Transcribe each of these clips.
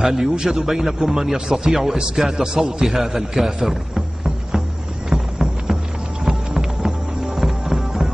هل يوجد بينكم من يستطيع إسكات صوت هذا الكافر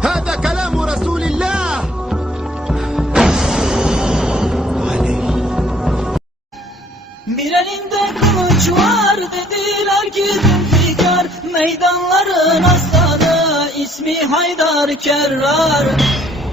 هذا كلام رسول الله Bir elinde kılıç var dediler ki Zülfikar Meydanların aslanı ismi Haydar Kerrar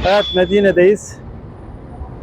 Evet Medine'deyiz.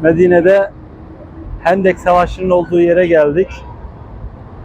Medine'de Hendek Savaşı'nın olduğu yere geldik.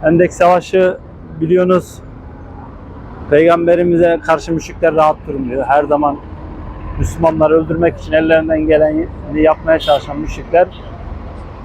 Hendek Savaşı biliyorsunuz Peygamberimize karşı müşrikler rahat durmuyor. Her zaman Müslümanları öldürmek için ellerinden geleni yapmaya çalışan müşrikler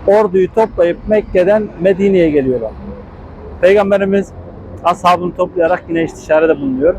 orduyu toplayıp Mekke'den Medine'ye geliyorlar. Peygamberimiz ashabını toplayarak yine istişarede bulunuyor.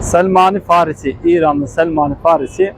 Selmani Farisi, İranlı Selmani Farisi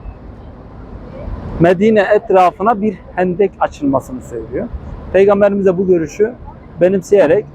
Medine etrafına bir hendek açılmasını söylüyor. Peygamberimize bu görüşü benimseyerek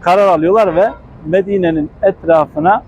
karar alıyorlar ve Medine'nin etrafına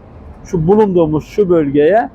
şu bulunduğumuz şu bölgeye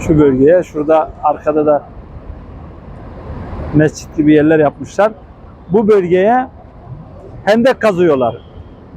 şu bölgeye şurada arkada da mescit gibi yerler yapmışlar. Bu bölgeye hendek kazıyorlar.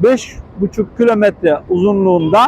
5,5 kilometre uzunluğunda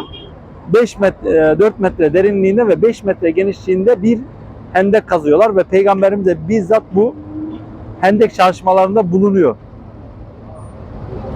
5 metre, 4 metre derinliğinde ve 5 metre genişliğinde bir hendek kazıyorlar ve Peygamberimiz de bizzat bu hendek çalışmalarında bulunuyor.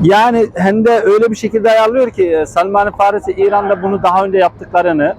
Yani hende öyle bir şekilde ayarlıyor ki e, Salman Farisi İran'da bunu daha önce yaptıklarını,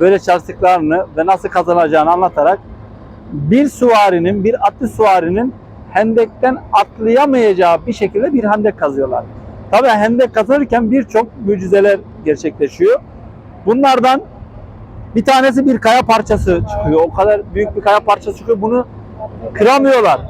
böyle çalıştıklarını ve nasıl kazanacağını anlatarak bir suvarinin, bir atlı suvarinin hendekten atlayamayacağı bir şekilde bir hendek kazıyorlar. Tabii hendek kazarken birçok mucizeler gerçekleşiyor. Bunlardan bir tanesi bir kaya parçası çıkıyor. O kadar büyük bir kaya parçası çıkıyor. Bunu kıramıyorlar.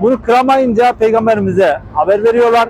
Bunu kıramayınca peygamberimize haber veriyorlar.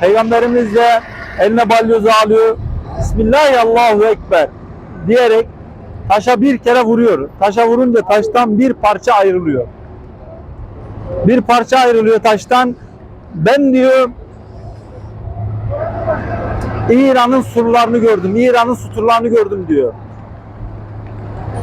Peygamberimiz de eline balyozu alıyor. Bismillahirrahmanirrahim Ekber diyerek taşa bir kere vuruyor. Taşa vurunca taştan bir parça ayrılıyor. Bir parça ayrılıyor taştan. Ben diyor İran'ın surlarını gördüm. İran'ın suturlarını gördüm diyor.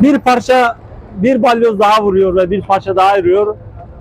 Bir parça bir balyoz daha vuruyor ve bir parça daha ayırıyor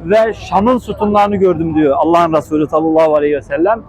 ve Şam'ın sütunlarını gördüm diyor Allah'ın Resulü sallallahu aleyhi ve sellem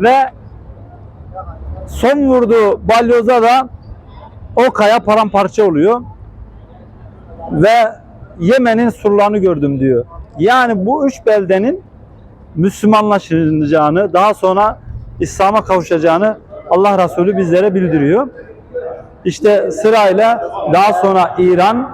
ve son vurduğu balyoza da o kaya paramparça oluyor ve Yemen'in surlarını gördüm diyor. Yani bu üç beldenin Müslümanlaşacağını, daha sonra İslam'a kavuşacağını Allah Resulü bizlere bildiriyor. İşte sırayla daha sonra İran,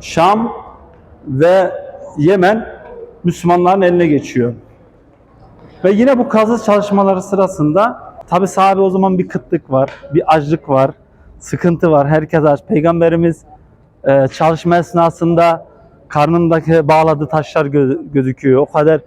Şam ve Yemen Müslümanların eline geçiyor. Ve yine bu kazı çalışmaları sırasında tabi sahabe o zaman bir kıtlık var, bir açlık var, sıkıntı var. Herkes aç. Peygamberimiz e, çalışma esnasında karnındaki bağladığı taşlar gö- gözüküyor. O kadar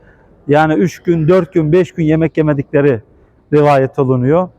yani 3 gün, 4 gün, 5 gün yemek yemedikleri rivayet olunuyor.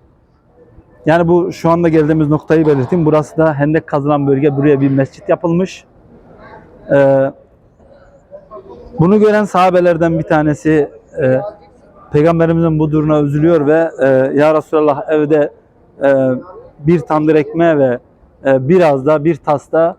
Yani bu şu anda geldiğimiz noktayı belirteyim. Burası da hendek kazılan bölge. Buraya bir mescit yapılmış. Ee, bunu gören sahabelerden bir tanesi e, Peygamberimizin bu durumuna üzülüyor ve e, Ya Resulallah evde e, bir tandır ekmeğe ve e, biraz da bir tasta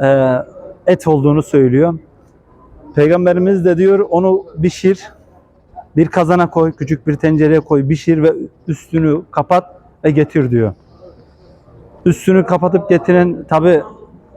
e, et olduğunu söylüyor. Peygamberimiz de diyor onu pişir, bir kazana koy, küçük bir tencereye koy, pişir ve üstünü kapat ve getir diyor. Üstünü kapatıp getiren tabi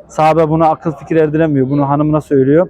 sahabe buna akıl fikir erdiremiyor. Bunu hanımına söylüyor.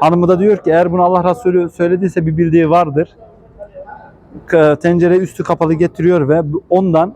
Hanımı da diyor ki eğer bunu Allah Resulü söylediyse bir bildiği vardır. Tencere üstü kapalı getiriyor ve ondan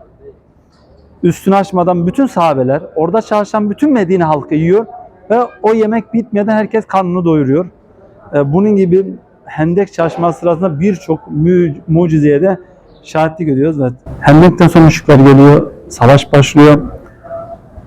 üstünü açmadan bütün sahabeler, orada çalışan bütün Medine halkı yiyor ve o yemek bitmeden herkes karnını doyuruyor. E, Bunun gibi hendek çalışması sırasında birçok mucizeye de şahitlik ediyoruz. Ve hendekten sonra ışıklar geliyor, savaş başlıyor.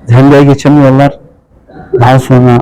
Hendek'e geçemiyorlar. Daha sonra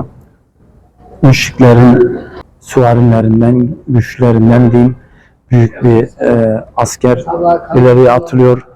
müşriklerin süvarilerinden, güçlerinden diyeyim büyük bir e, asker ileriye atılıyor.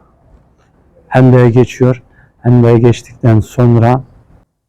Hendek'e geçiyor. Hendek'e geçtikten sonra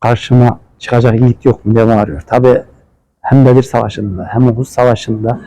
karşıma çıkacak yiğit yok mu diye bağırıyor. Tabi hem Bedir Savaşı'nda hem Uhud Savaşı'nda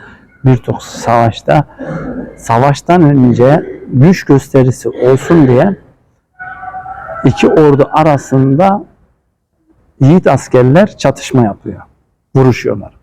birçok savaşta savaştan önce güç gösterisi olsun diye iki ordu arasında yiğit askerler çatışma yapıyor. Vuruşuyorlar.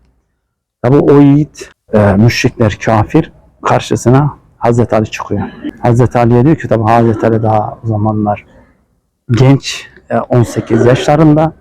Tabi o yiğit e, müşrikler kafir karşısına Hazreti Ali çıkıyor. Hazreti Ali'ye diyor ki tabi Hazreti Ali daha o zamanlar genç e, 18 yaşlarında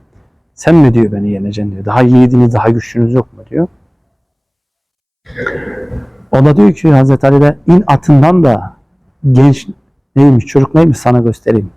sen mi diyor beni yeneceksin diyor. Daha yiğidiniz daha güçlünüz yok mu diyor. O da diyor ki Hazreti Ali de in atından da genç neymiş çocuk neymiş sana göstereyim.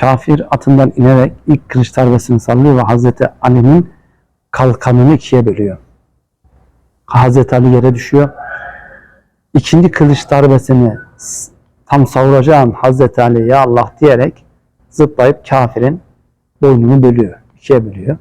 Kafir atından inerek ilk kılıç darbesini sallıyor ve Hazreti Ali'nin kalkanını ikiye bölüyor. Hazreti Ali yere düşüyor. İkinci kılıç darbesini tam savuracağım Hazreti Ali ya Allah diyerek zıplayıp kafirin boynunu bölüyor. Bölüyor.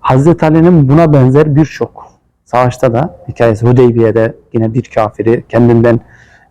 Hazreti Ali'nin buna benzer birçok savaşta da hikayesi Hudeybiye'de yine bir kafiri kendinden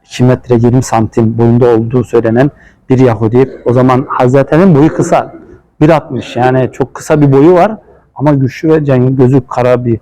2 metre 20 santim boyunda olduğu söylenen bir Yahudi. O zaman Hazreti Ali'nin boyu kısa. 1.60 yani çok kısa bir boyu var ama güçlü ve can, gözü kara bir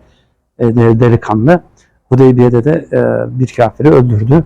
e, de- delikanlı. Hudeybiye'de de e, bir kafiri öldürdü.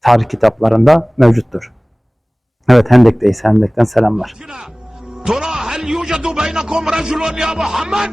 Tarih kitaplarında mevcuttur. Evet Hendek'teyiz. Hendek'ten selamlar. ترى هل يوجد بينكم رجل يا محمد؟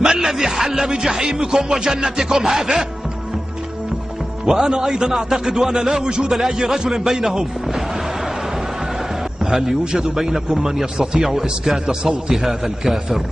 ما الذي حل بجحيمكم وجنتكم هذا؟ وأنا أيضا أعتقد أن لا وجود لأي رجل بينهم. هل يوجد بينكم من يستطيع إسكات صوت هذا الكافر؟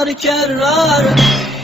Haydar Kerrar